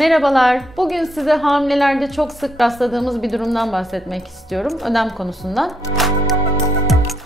Merhabalar. Bugün size hamilelerde çok sık rastladığımız bir durumdan bahsetmek istiyorum. Ödem konusundan.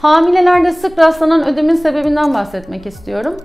Hamilelerde sık rastlanan ödemin sebebinden bahsetmek istiyorum.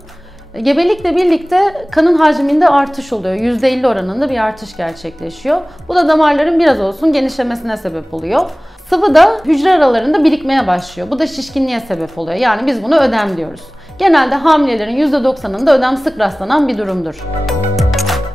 Gebelikle birlikte kanın hacminde artış oluyor. %50 oranında bir artış gerçekleşiyor. Bu da damarların biraz olsun genişlemesine sebep oluyor. Sıvı da hücre aralarında birikmeye başlıyor. Bu da şişkinliğe sebep oluyor. Yani biz bunu ödem diyoruz. Genelde hamilelerin %90'ında ödem sık rastlanan bir durumdur.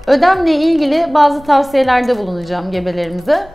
Ödemle ilgili bazı tavsiyelerde bulunacağım gebelerimize.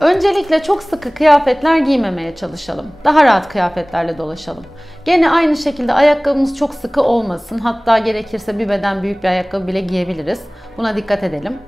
Öncelikle çok sıkı kıyafetler giymemeye çalışalım. Daha rahat kıyafetlerle dolaşalım. Gene aynı şekilde ayakkabımız çok sıkı olmasın. Hatta gerekirse bir beden büyük bir ayakkabı bile giyebiliriz. Buna dikkat edelim.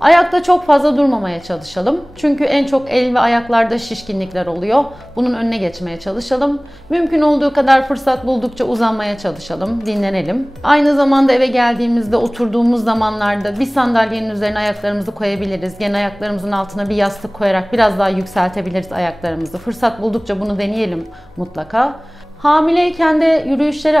Ayakta çok fazla durmamaya çalışalım. Çünkü en çok el ve ayaklarda şişkinlikler oluyor. Bunun önüne geçmeye çalışalım. Mümkün olduğu kadar fırsat buldukça uzanmaya çalışalım, dinlenelim. Aynı zamanda eve geldiğimizde oturduğumuz zamanlarda bir sandalyenin üzerine ayaklarımızı koyabiliriz. Gene ayaklarımızın altına bir yastık koyarak biraz daha yükseltebiliriz ayaklarımızı. Fırsat buldukça bunu deneyelim mutlaka. Hamileyken de yürüyüşlere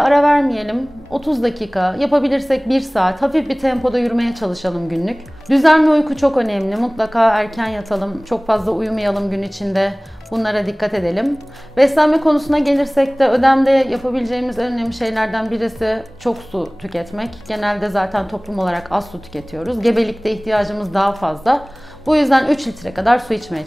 ara vermeyelim. 30 dakika, yapabilirsek 1 saat hafif bir tempoda yürümeye çalışalım günlük. Düzenli uyku çok önemli. Mutlaka erken yatalım. Çok fazla uyumayalım gün içinde. Bunlara dikkat edelim. Beslenme konusuna gelirsek de ödemde yapabileceğimiz en önemli şeylerden birisi çok su tüketmek. Genelde zaten toplum olarak az su tüketiyoruz. Gebelikte ihtiyacımız daha fazla. Bu yüzden 3 litre kadar su içmeye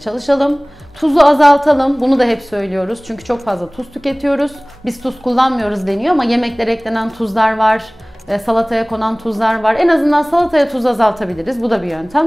çalışalım. Tuzu azaltalım. Bunu da hep söylüyoruz. Çünkü çok fazla tuz tüketiyoruz. Biz tuz kullanmıyoruz deniyor ama yemeklere eklenen tuzlar var. E, salataya konan tuzlar var. En azından salataya tuz azaltabiliriz. Bu da bir yöntem.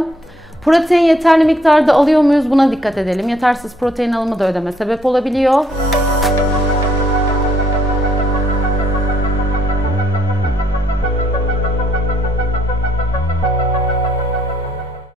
Protein yeterli miktarda alıyor muyuz? Buna dikkat edelim. Yetersiz protein alımı da ödeme sebep olabiliyor.